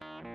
Bye.